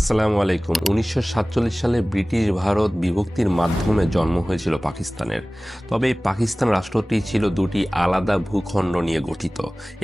আসসালামু আলাইকুম। উনিশশো সাতচল্লিশ সালে ব্রিটিশ ভারত বিভক্তির মাধ্যমে জন্ম হয়েছিল পাকিস্তানের। তবে এই পাকিস্তান রাষ্ট্রটি ছিল দুটি আলাদা ভূখণ্ড নিয়ে গঠিত।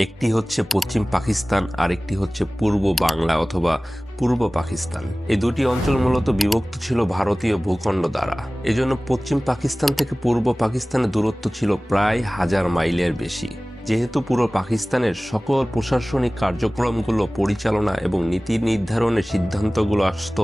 একটি হচ্ছে পশ্চিম পাকিস্তান আর একটি হচ্ছে পূর্ব বাংলা অথবা পূর্ব পাকিস্তান। এই দুটি অঞ্চল মূলত বিভক্ত ছিল ভারতীয় ভূখণ্ড দ্বারা। এজন্য পশ্চিম পাকিস্তান থেকে পূর্ব পাকিস্তানের দূরত্ব ছিল প্রায় হাজার মাইলের বেশি। যেহেতু পুরো পাকিস্তানের সকল প্রশাসনিক কার্যক্রমগুলো, পরিচালনা এবং নীতি নির্ধারণের সিদ্ধান্তগুলো আসত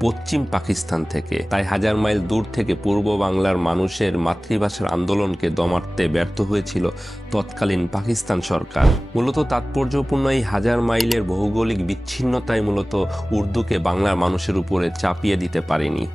পশ্চিম পাকিস্তান থেকে। তাই হাজার মাইল দূর থেকে পূর্ব বাংলার মানুষের মাতৃভাষার আন্দোলনকে দমাতে ব্যর্থ হয়েছিল তৎকালীন পাকিস্তান সরকার। মূলত তাৎপর্যপূর্ণ এই হাজার মাইলের ভৌগোলিক বিচ্ছিন্নতায় মূলত উর্দুকে বাংলার মানুষের উপরে চাপিয়ে দিতে পারেনি।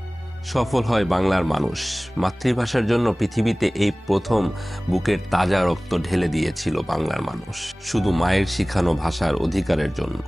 সফল হয় বাংলার মানুষ। মাতৃভাষার জন্য পৃথিবীতে এই প্রথম বুকের তাজা রক্ত ঢেলে দিয়েছিল বাংলার মানুষ, শুধু মায়ের শিখানো ভাষার অধিকারের জন্য।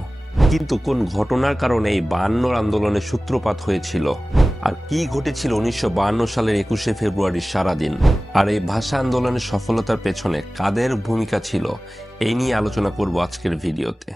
কিন্তু কোন ঘটনার কারণে এই বায়ান্নর আন্দোলনের সূত্রপাত হয়েছিল? আর কি ঘটেছিল উনিশশো সালের একুশে ফেব্রুয়ারির সারাদিন? আর এই ভাষা আন্দোলনের সফলতার পেছনে কাদের ভূমিকা ছিল? এই নিয়ে আলোচনা করব আজকের ভিডিওতে।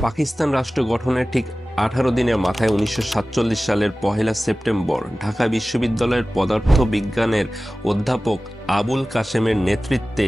পাকিস্তান রাষ্ট্র গঠনের ঠিক আঠারো দিনের মাথায় উনিশশো সাতচল্লিশ সালের পহেলা সেপ্টেম্বর ঢাকা বিশ্ববিদ্যালয়ের পদার্থ বিজ্ঞানের অধ্যাপক আবুল কাসেমের নেতৃত্বে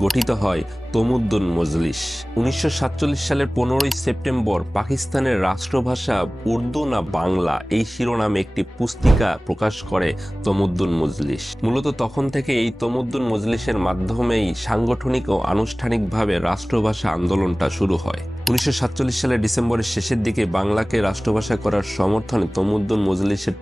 গঠিত হয় তমুদ্দুন মজলিস। উনিশশো সাতচল্লিশ সালের পনেরোই সেপ্টেম্বর পাকিস্তানের রাষ্ট্রভাষা উর্দু না বাংলা এই শিরোনামে একটি পুস্তিকা প্রকাশ করে তমুদ্দুন মজলিস। মূলত তখন থেকে এই তমুদ্দুন মজলিসের মাধ্যমেই সাংগঠনিক ও আনুষ্ঠানিকভাবে রাষ্ট্রভাষা আন্দোলনটা শুরু হয়। উনিশশো সাতচল্লিশ সালের ডিসেম্বরের শেষের দিকে বাংলাকে রাষ্ট্রভাষা করার সমর্থনে তমুদ্দুন মজলিসের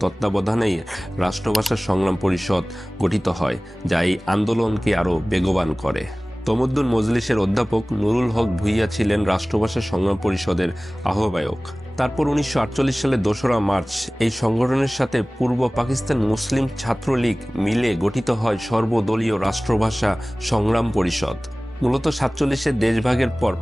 তত্ত্বাবধানেই রাষ্ট্রভাষা সংগ্রাম পরিষদ গঠিত হয়, যা এই আন্দোলনকে আরও বেগবান করে। তমুদ্দুন মজলিসের অধ্যাপক নুরুল হক ভুইয়া ছিলেন রাষ্ট্রভাষা সংগ্রাম পরিষদের আহ্বায়ক। তারপর উনিশশো আটচল্লিশ সালে দোসরা মার্চ এই সংগঠনের সাথে পূর্ব পাকিস্তান মুসলিম ছাত্রলীগ মিলে গঠিত হয় সর্বদলীয় রাষ্ট্রভাষা সংগ্রাম পরিষদ। মূলত সাতচল্লিশের দেশভাগের পর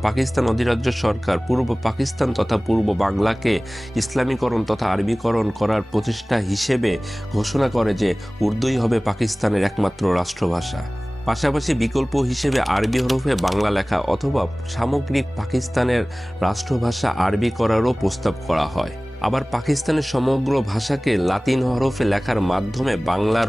পাকিস্তান অধিরাজ্য সরকার পূর্ব পাকিস্তান তথা পূর্ব বাংলাকে ইসলামীকরণ তথা আরবিকরণ করার প্রচেষ্টা হিসেবে ঘোষণা করে যে উর্দুই হবে পাকিস্তানের একমাত্র রাষ্ট্রভাষা। পাশাপাশি বিকল্প হিসেবে আরবি হরফে বাংলা লেখা অথবা সামগ্রিক পাকিস্তানের রাষ্ট্রভাষা আরবি করারও প্রস্তাব করা হয়। আবার পাকিস্তানের সমগ্র ভাষাকে লাতিন হরফে লেখার মাধ্যমে বাংলার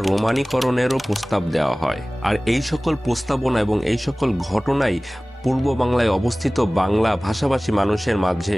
রোমানীকরণেরও প্রস্তাব দেওয়া হয়। আর এই সকল প্রস্তাবনা এবং এই সকল ঘটনাই পূর্ব বাংলায় অবস্থিত বাংলা ভাষাভাষী মানুষের মাঝে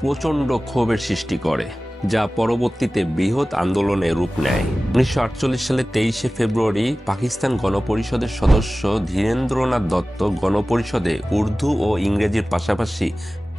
প্রচণ্ড ক্ষোভের সৃষ্টি করে, যা পরবর্তীতে বৃহৎ আন্দোলনে রূপ নেয়। উনিশশো সালে তেইশে ফেব্রুয়ারি পাকিস্তান গণপরিষদের সদস্য ধীরেন্দ্রনাথ দত্ত গণপরিষদে উর্দু ও ইংরেজির পাশাপাশি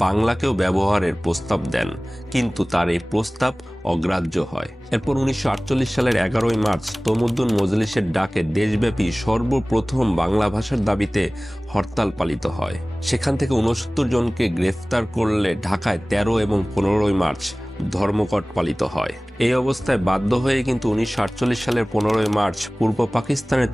বাংলাকেও ব্যবহারের প্রস্তাব দেন, কিন্তু তার এই প্রস্তাব অগ্রাহ্য হয়। এরপর উনিশশো আটচল্লিশ সালের এগারোই মার্চ তমুদ্দুন মজলিসের ডাকে দেশব্যাপী সর্বপ্রথম বাংলা ভাষার দাবিতে হরতাল পালিত হয়। সেখান থেকে উনসত্তর জনকে গ্রেফতার করলে ঢাকায় তেরো এবং পনেরোই মার্চ ধর্মঘট পালিত হয়। এই অবস্থায় বাধ্য হয়ে কিন্তু উনিশশো আটচল্লিশ সালের পনেরোই মার্চ পূর্ব পাকিস্তানের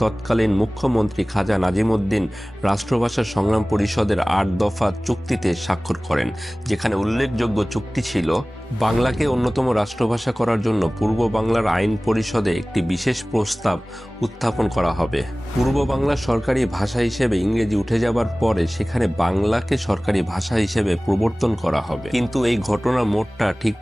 তৎকালীন মুখ্যমন্ত্রী খাজা নাজিমুদ্দিন রাষ্ট্রভাষা সংগ্রাম পরিষদের আট দফা চুক্তিতে স্বাক্ষর করেন, যেখানে উল্লেখযোগ্য চুক্তি ছিল বাংলাকে অন্যতম রাষ্ট্রভাষা করার জন্য পূর্ব বাংলার আইন পরিষদে একটি বিশেষ প্রস্তাব উত্থাপন করা হবে। পূর্ব বাংলা সরকারি ভাষা হিসেবে ইংরেজি উঠে যাবার পরে সেখানে বাংলাকে সরকারি ভাষা হিসেবে প্রবর্তন করা হবে। কিন্তু এই ঘটনার মোড়টা ঠিক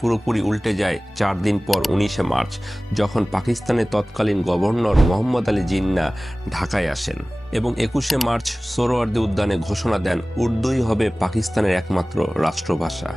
পুরোপুরি উল্টে যায় চার দিন পর উনিশে মার্চ, যখন পাকিস্তানের তৎকালীন গভর্নর মোহাম্মদ আলী জিন্না ঢাকায় আসেন এবং একুশে মার্চ সোহরাওয়ার্দী উদ্যানে ঘোষণা দেন, উর্দুই হবে পাকিস্তানের একমাত্র রাষ্ট্রভাষা।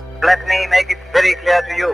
Very clear to you.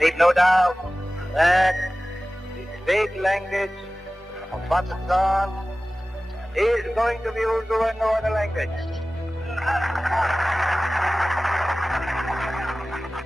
Leave no doubt that the state language of Pakistan is going to be Urdu and no other language.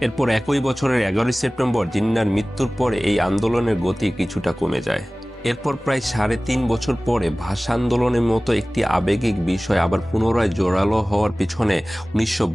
এরপর একই বছরের এগারোই সেপ্টেম্বর জিন্নার মৃত্যুর পর এই আন্দোলনের গতি কিছুটা কমে যায় এরপর প্রায় সাড়ে তিন বছর পরে ভাষা আন্দোলনের মতো একটি আবেগিক বিষয় আবার পুনরায় জোরালো হওয়ার পিছনে উনিশশো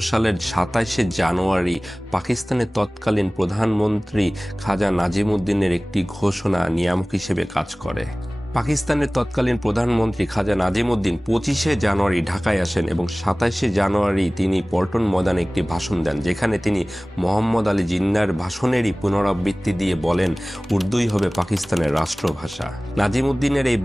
সালের সাতাশে জানুয়ারি পাকিস্তানের তৎকালীন প্রধানমন্ত্রী খাজা নাজিমুদ্দিনের একটি ঘোষণা নিয়ামক হিসেবে কাজ করে। পাকিস্তানের তৎকালীন প্রধানমন্ত্রী খাজা নাজিমুদ্দিন পঁচিশে জানুয়ারি ঢাকায় আসেন এবং সাতাশে জানুয়ারি তিনি পল্টন ময়দানে একটি ভাষণ দেন, যেখানে তিনি মোহাম্মদ আলী জিন্নার ভাষণেরই পুনরাবৃত্তি দিয়ে বলেন, উর্দুই হবে পাকিস্তানের রাষ্ট্রভাষা। নাজিমুদ্দিনের এই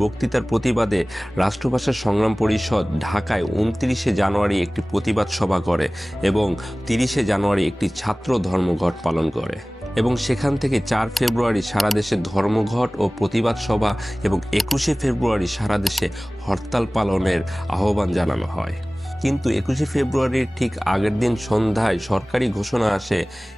বক্তৃতার প্রতিবাদে রাষ্ট্রভাষা সংগ্রাম পরিষদ ঢাকায় উনত্রিশে জানুয়ারি একটি প্রতিবাদ সভা করে এবং তিরিশে জানুয়ারি একটি ছাত্র ধর্মঘট পালন করে। এবং সেখান থেকে চার ফেব্রুয়ারি সারা দেশে ধর্মঘট ও প্রতিবাদ সভা এবং একুশে ফেব্রুয়ারি সারা দেশে হরতাল পালনের আহ্বান জানানো হয়। কিন্তু একুশে ফেব্রুয়ারির ঠিক আগের দিন সন্ধ্যায় সরকারি ঘোষণা আসে,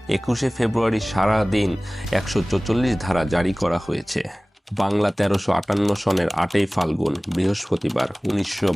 একুশে ফেব্রুয়ারি সারা দিন একশো ধারা জারি করা হয়েছে। বাংলা তেরোশো আটান্ন সনের আটই ফাল্গুন, বৃহস্পতিবার, উনিশশো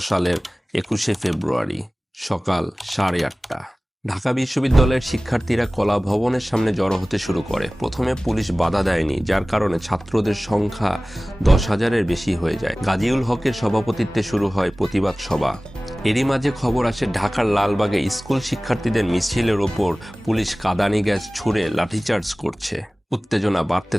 সালের একুশে ফেব্রুয়ারি, সকাল সাড়ে আটটা। ঢাকা বিশ্ববিদ্যালয়ের শিক্ষার্থীরা কলা ভবনের সামনে জড়ো হতে শুরু করে। প্রথমে পুলিশ বাধা দেয়নি, যার কারণে ছাত্রদের সংখ্যা দশ হাজারের বেশি হয়ে যায়। গাজীউল হকের সভাপতিত্বে শুরু হয় প্রতিবাদ সভা। এরই মাঝে খবর আসে, ঢাকার লালবাগে স্কুল শিক্ষার্থীদের মিছিলের ওপর পুলিশ কাদানি গ্যাস ছুড়ে লাঠিচার্জ করছে। উত্তেজনা বাড়তে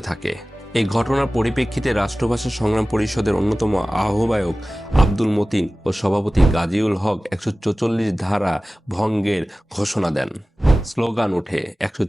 থাকে। এই ঘটনার পরিপ্রেক্ষিতে রাষ্ট্রভাষা সংগ্রাম পরিষদের অন্যতম আহ্বায়ক আব্দুল মতিন ও সভাপতি গাজীউল হক একশো ধারা ভঙ্গের ঘোষণা দেন। স্লোগান ওঠে, একশো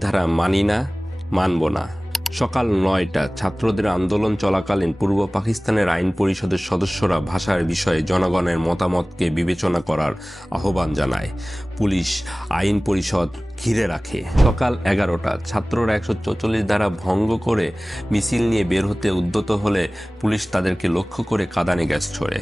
ধারা মানি না, মানব না। সকাল নয়টা, ছাত্রদের আন্দোলন চলাকালীন পূর্ব পাকিস্তানের আইন পরিষদের সদস্যরা ভাষার বিষয়ে জনগণের মতামতকে বিবেচনা করার আহ্বান জানায়। পুলিশ, আইন পরিষদ ঘিরে রাখে। সকাল এগারোটা, ছাত্ররা একশো চৌচল্লিশ ধারা ভঙ্গ করে মিছিল নিয়ে বের হতে উদ্যত হলে পুলিশ তাদেরকে লক্ষ্য করে কাদানে গ্যাস ছোড়ে।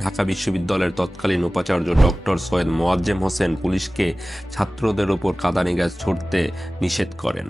ঢাকা বিশ্ববিদ্যালয়ের তৎকালীন উপাচার্য ডক্টর সৈয়দ মোয়াজ্জেম হোসেন পুলিশকে ছাত্রদের ওপর কাদানি গ্যাস ছড়তে নিষেধ করেন।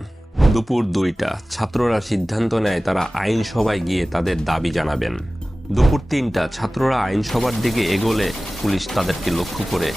দুপুর দুইটা, ছাত্ররা সিদ্ধান্ত নেয় তারা আইনসভায় গিয়ে তাদের দাবি জানাবেন। দুপুর তিনটা ছাত্ররা আইনসভার দিকে এগোলে পুলিশ তাদেরকে লক্ষ্য করে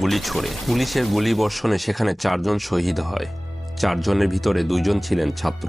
গুলি ছোড়ে। পুলিশের গুলি বর্ষণে সেখানে চারজন শহীদ হয়। চারজনের ভিতরে দুইজন ছিলেন ছাত্র।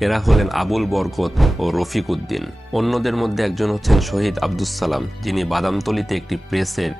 এরা হলেন আবুল বরকত ও রফিক উদ্দিন। অন্যদের মধ্যে একজন হচ্ছেন শহীদ আব্দুস সালাম, যিনি বাদামতলিতে একটি প্রেসের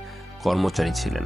কর্মচারী ছিলেন।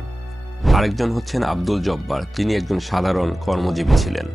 আরেকজন হচ্ছেন আব্দুল জব্বার, যিনি একজন সাধারণ কর্মজীবী ছিলেন।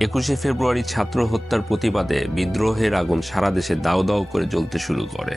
একুশে ফেব্রুয়ারি ছাত্র হত্যার প্রতিবাদে বিদ্রোহের আগুন সারা দেশে দাও দাও করে জ্বলতে শুরু করে।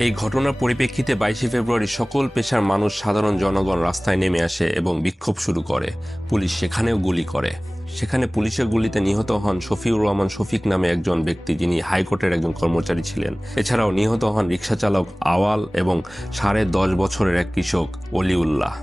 এই ঘটনার পরিপ্রেক্ষিতে বাইশে ফেব্রুয়ারি সকল পেশার মানুষ সাধারণ জনগণ রাস্তায় নেমে আসে এবং বিক্ষোভ শুরু করে। পুলিশ সেখানেও গুলি করে। সেখানে পুলিশের গুলিতে নিহত হন শফিউর রহমান শফিক নামে একজন ব্যক্তি যিনি হাইকোর্টের একজন কর্মচারী ছিলেন। এছাড়াও নিহত হন রিক্সা চালক আওয়াল এবং সাড়ে দশ বছরের এক কৃষক অলিউল্লাহ।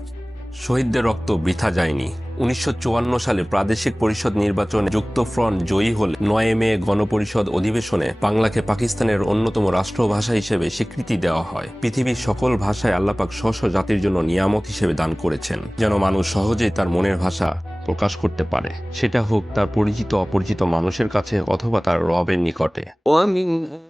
শহীদদের রক্ত বৃথা যায়নি। উনিশশো চুয়ান্ন সালে প্রাদেশিক পরিষদ নির্বাচনে যুক্তফ্রন্ট জয়ী হলে নয় মে গণপরিষদ অধিবেশনে বাংলাকে পাকিস্তানের অন্যতম রাষ্ট্রভাষা হিসেবে স্বীকৃতি দেওয়া হয়। পৃথিবীর সকল ভাষায় আল্লাপাক স্ব জাতির জন্য নিয়ামত হিসেবে দান করেছেন, যেন মানুষ সহজেই তার মনের ভাষা প্রকাশ করতে পারে। সেটা হোক তার পরিচিত অপরিচিত মানুষের কাছে অথবা তার রবের নিকটে।